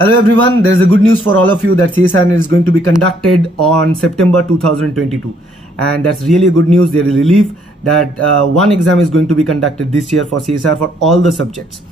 Hello everyone, there is a good news for all of you that CSIR is going to be conducted on September 2022 and that's really a good news, there is relief that uh, one exam is going to be conducted this year for CSIR for all the subjects.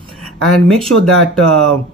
And make sure that uh,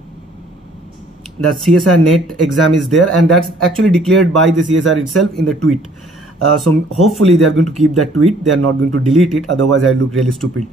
that CSIR NET exam is there. And that's actually declared by the CSIR itself in the tweet. Uh, so hopefully they are going to keep that tweet, they are not going to delete it. Otherwise I look really stupid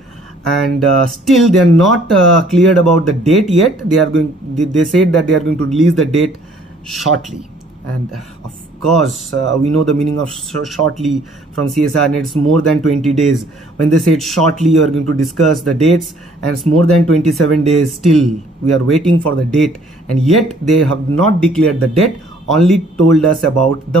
and uh, still they are not uh, cleared about the date yet. They are going they, they, said that they are going to release the date shortly. And uh, of course uh, we know the meaning of sh shortly from CSIR and it's more than 20 days. When they said shortly you are going to discuss the dates and it's more than 27 days still. We are waiting for the date. And yet they have not declared the date only told us about the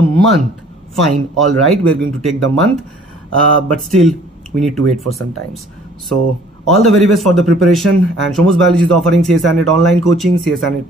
month. Fine all right we're going to take the month. Uh, but still we need to wait for some times so all the very best for the preparation and Shomu's Biology is offering CSIRNet online coaching, CSIRNet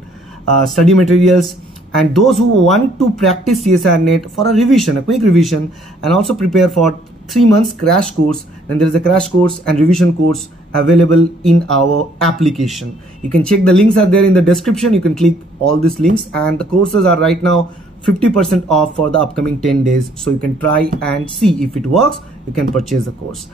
uh, study materials and those who want to practice CSIRNet for a revision, a quick revision and also prepare for three months crash course then there is a crash course and revision course available in our application. You can check the links are there in the description. You can click all these links and the courses are right now 50% off for the upcoming 10 days. So you can try and see if it works, you can purchase the course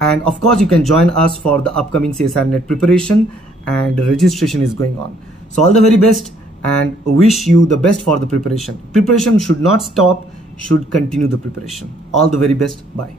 and of course you can join us for the upcoming CSIR net preparation and registration is going on. So all the very best and wish you the best for the preparation. Preparation should not stop should continue the preparation. All the very best. Bye